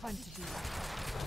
fun to do that.